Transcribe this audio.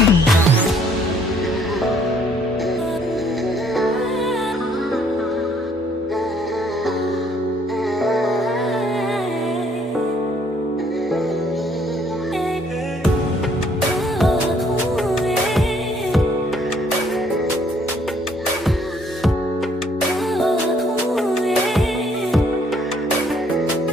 Mm-hmm.